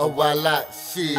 Oh, I like shit.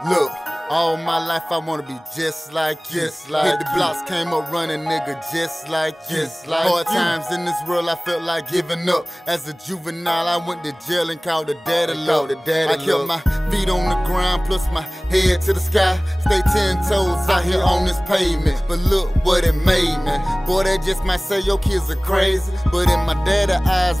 Look, all my life I wanna be just like you. Just like Hit the blocks, came up running, nigga, just like you. Just like Hard you. times in this world, I felt like giving up. As a juvenile, I went to jail and called the daddy love. The daddy I kept my feet on the ground, plus my head to the sky. Stay ten toes out here on this pavement. But look what it made me. Boy, they just might say your kids are crazy. But in my daddy eyes,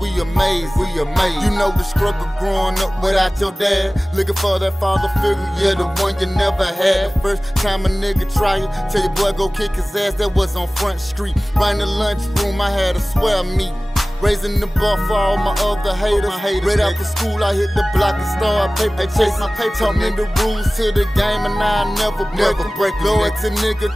we amazed. We amazed. You know the struggle growing up without your dad. Looking for that father figure, yeah, the one you never had. The first time a nigga try it, tell your boy go kick his ass, that was on Front Street. Right in the lunchroom, I had a swear meet. Raising the bar for all my other haters. My haters right after school, I hit the block and start paper chase. My paper taught me the rules to the game, and I never break never break Loyalty, nigga,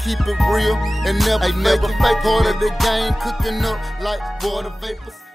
keep it real and never never fake. Part of the game, cooking up like water vapors.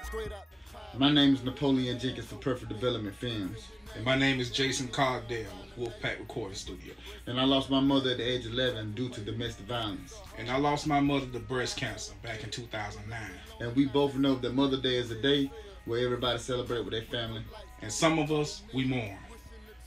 My name is Napolian Jenkins for Perfect Development Films. And my name is Jason Cogdale, Wolfpack Recording Studio. And I lost my mother at the age of 11 due to domestic violence. And I lost my mother to breast cancer back in 2009. And we both know that Mother Day is a day where everybody celebrate with their family. And some of us, we mourn.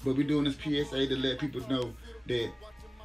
But we doing this PSA to let people know that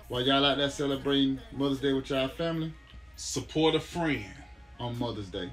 while y'all out there celebrating Mother's Day with y'all family, support a friend on Mother's Day.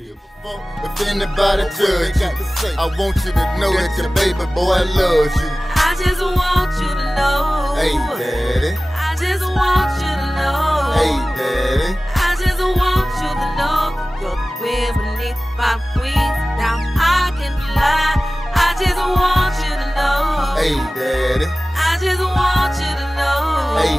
If anybody judge you, I want you to know that your baby boy loves you. I just want you to know. Hey, daddy. I just want you to know. Hey, daddy. I just want you to know. You're the wind beneath my wings. Now I can fly. I just want you to know. Hey, daddy. I just want you to know. Hey,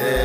daddy.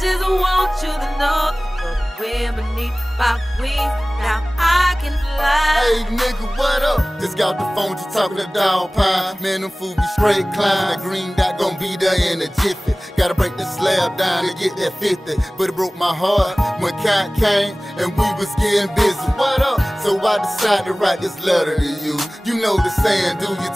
Just want you to know. The wind beneath my wings. Now I can fly. Hey, nigga, what up? Just got the phone, just talking to dog pine. Man, them fools be straight climbing. That green dot gon' be there in a jiffy. Gotta break the slab down to get that 50. But it broke my heart when Cat came and we was getting busy. What up? So I decided to write this letter to you. You know the saying, do your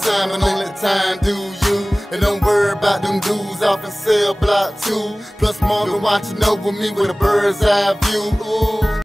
time and only time do you. And don't worry about them dudes off in cell block two. Plus Morgan watching over me with a bird's eye view. Ooh.